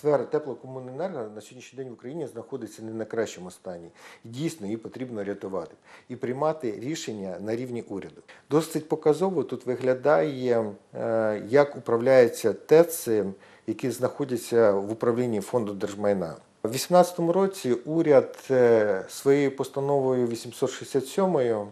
Сфера теплокомуненерго на сьогоднішній день в Україні знаходиться не на кращому стані. Дійсно її потрібно рятувати і приймати рішення на рівні уряду. Досить показово тут виглядає, е, як управляються ТЕЦи, які знаходяться в управлінні фонду держмайна. У 2018 році уряд е, своєю постановою 867 е,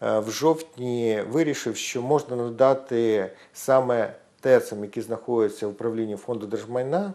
в жовтні вирішив, що можна надати саме ТЕЦам, які знаходяться в управлінні фонду держмайна,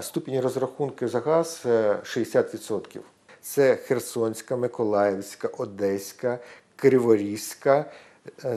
ступінь розрахунки за газ е, 60%. Це Херсонська, Миколаївська, Одеська, Криворізька, е,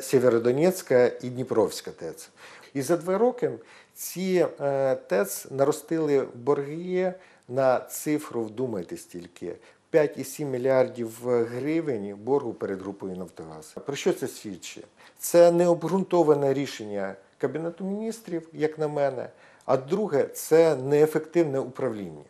Сєвєродонецька і Дніпровська ТЕЦ. І за два роки ці е, ТЕЦ наростили борги на цифру, вдумайтесь тільки, 5,7 мільярдів гривень боргу перед групою Нафтогаз. Про що це свідчить? Це необґрунтоване рішення Кабінету міністрів, як на мене. А друге, це неефективне управління.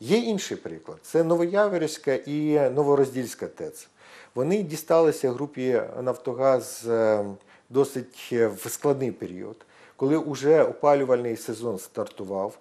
Є інший приклад: це Новояворівська і Новороздільська ТЕЦ. Вони дісталися групі Нафтогаз е, досить е, в складний період, коли вже опалювальний сезон стартував,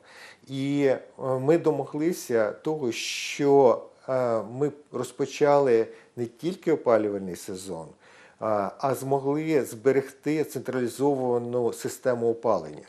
і е, ми домоглися того, що ми розпочали не тільки опалювальний сезон, а змогли зберегти централізовану систему опалення.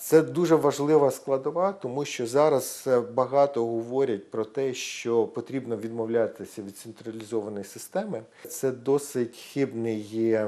Це дуже важлива складова, тому що зараз е, багато говорять про те, що потрібно відмовлятися від централізованої системи. Це досить хибний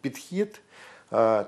підхід,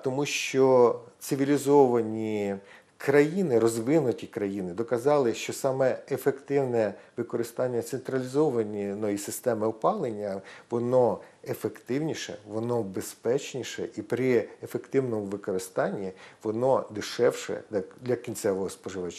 тому що цивілізовані країни, розвинуті країни, доказали, що саме ефективне використання централізованої системи опалення, воно ефективніше, воно безпечніше і при ефективному використанні воно дешевше для- кінцевого споживача.